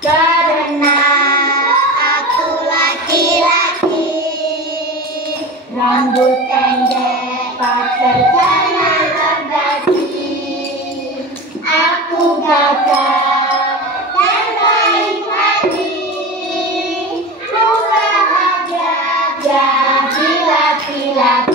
Karena aku laki-laki Rambut pendek pakai celana bagasi Aku gagah laki-laki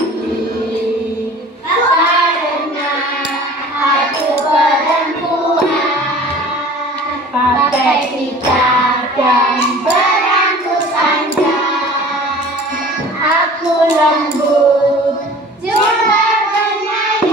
Pita dan berambut panjang Aku lembut juga penyayang.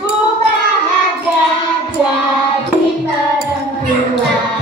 Ku bahagia jadi perempuan